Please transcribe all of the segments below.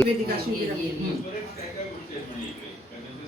वेदिका शिबिरा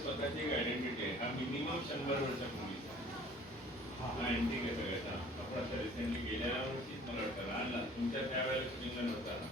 स्वतःची आयडेंटिटी आहे हा मिनिमम शंभर वर्षापूर्वीचा हा अँटिक आहे सगळ्याचा आपण आता रिसेंटली गेल्या वर्षीच मला वाटतं लहान लहान तुमच्या त्यावेळेला शूटिंगला नव्हता ना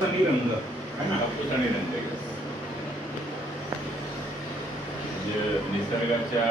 आणि रंग कापूस आणि रंग yes. म्हणजे निसर्गाच्या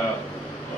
अ,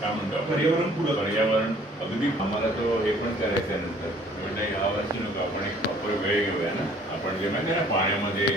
काय म्हणतो? पर्यावरण पूरक. पर्यावरण अगदी आम्हाला तो हे पण करायचं आहे नंतर म्हणजे या वर्षी नको आपण एक प्रॉपर वेळ घेऊया ना आपण जे माहिती ना पाण्यामध्ये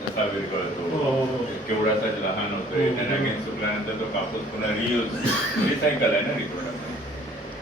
कसा हो, हो, विरघळतो हो. केवढासा लहान होतोय हो, त्याला हो. गेन सुकल्यानंतर तो कापूस पुन्हा रियूज रिसायकल आहे ना रिप्रोडक्ट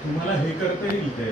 तुम्हाला हे करता येईल ते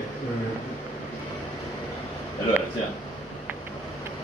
हॅलो अर्चा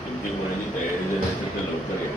तुमची कोणाची तयारी जर असेल तर लवकर ये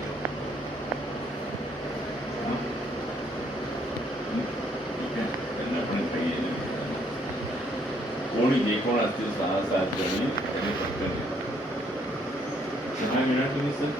हं? ठीक आहे त्यांना पण काही हे नाही. कोणी जे कोण असतील सहा सात जणी त्यांनी फक्त ये. सहा मिनिट तुम्ही सर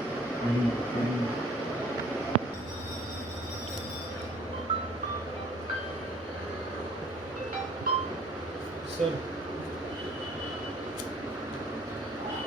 सर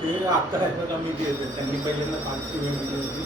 ते आता आहेत ना कमिटी येते त्यांनी पहिल्यांदा पाचशे वेळ दिली होती.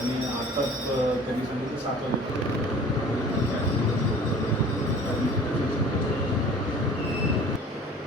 आणि आता अं, त्यांनी सांगितलं सात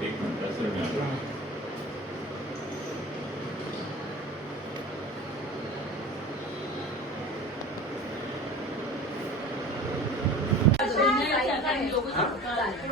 एक मिनिट सर मी आलो.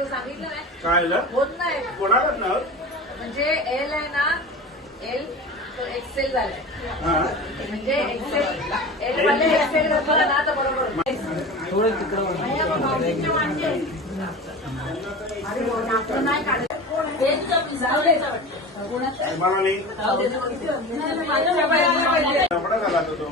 सांगितलं काय होत नाही. कोणालाच ना म्हणजे एल आहे ना एल तो एक्सेल झालाय. हा. म्हणजे एक्सेल एलमध्ये एक्सेल ना तर बरोबर.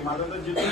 माझा तर जिथून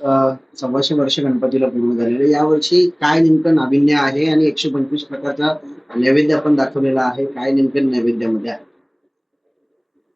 सव्वाशे वर्ष गणपतीला पूर्ण झालेले यावर्षी काय नेमकं नाविन्य आहे आणि एकशे पंचवीस प्रकारचा नैवेद्य आपण दाखवलेला आहे? काय नेमकं नैवेद्यामध्ये आहे?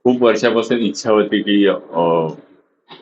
खूप वर्षापासून इच्छा होती की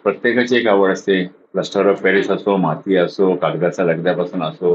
प्रत्येकाची एक आवड असते. प्लास्टर ऑफ पॅरिस असो माती असो कागदाचा लगद्यापासून असो.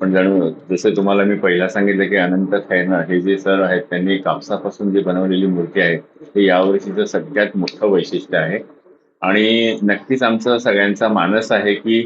पण जाणू जसं तुम्हाला मी पहिला सांगितलं की अनंत खैना हे जे सर आहेत त्यांनी कापसापासून जी बनवलेली मूर्ती आहे ते यावर्षीचं सगळ्यात मोठं वैशिष्ट्य आहे. आणि नक्कीच आमचं सगळ्यांचा मानस आहे की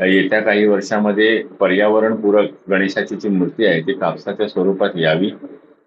येत्या काही वर्षामध्ये पर्यावरणपूरक गणेशाची जी मूर्ती आहे ती कापसाच्या स्वरूपात यावी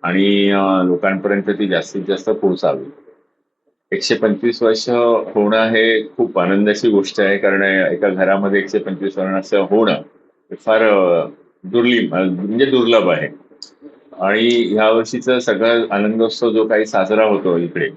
आणि लोकांपर्यंत ती जास्तीत जास्त पोहोचावी. एकशे पंचवीस वर्ष होणं हे खूप आनंदाची गोष्ट आहे कारण एका घरामध्ये एकशे पंचवीस वर्ष होणं हे फार अ, दुर्लिभ म्हणजे दुर्लभ आहे. आणि ह्या वर्षीचा सगळा आनंदोत्सव जो काही साजरा होतो इकडे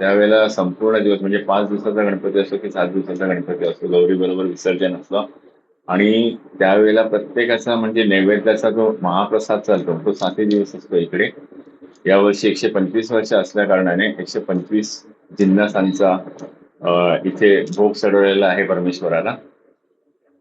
त्यावेळेला संपूर्ण दिवस म्हणजे पाच दिवसाचा गणपती असो की सात दिवसाचा गणपती असो गौरी बरोबर विसर्जन असलं आणि त्यावेळेला प्रत्येकाचा म्हणजे नैवेद्याचा जो महाप्रसाद चालतो तो सातही दिवस असतो इकडे. यावर्षी एकशे पंचवीस वर्ष असल्या कारणाने एकशे पंचवीस जिन्नसांचा इथे भोग चढवलेला आहे परमेश्वराला.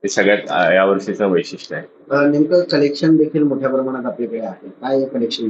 हे सगळ्यात अ, यावर्षीचं वैशिष्ट्य आहे. अ, नेमकं कलेक्शन देखील मोठ्या प्रमाणात आपल्याकडे आहे. काय कलेक्शन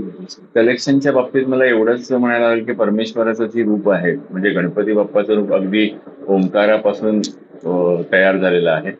कलेक्शनच्या बाबतीत मला एवढंच म्हणायला लागेल की परमेश्वराचं जे रूप आहे म्हणजे गणपती बाप्पाचं रूप अगदी ओंकारापासून अ, तयार झालेलं आहे.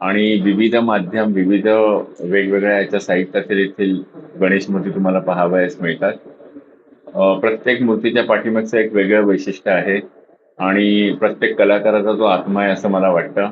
आणि विविध माध्यम विविध वेगवेगळ्या याच्या साहित्यातील येथील गणेश मूर्ती तुम्हाला पाहावयास मिळतात. अ, प्रत्येक मूर्तीच्या पाठीमागचं एक वेगळं वैशिष्ट्य आहे. आणि प्रत्येक कलाकाराचा जो आत्मा आहे असं मला वाटतं.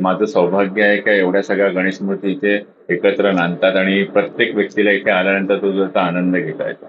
माझं सौभाग्य आहे का एवढ्या सगळ्या गणेश मूर्ती इथे एकत्र नांदतात आणि प्रत्येक व्यक्तीला इथे आल्यानंतर तो त्याचा आनंद घेता येतो.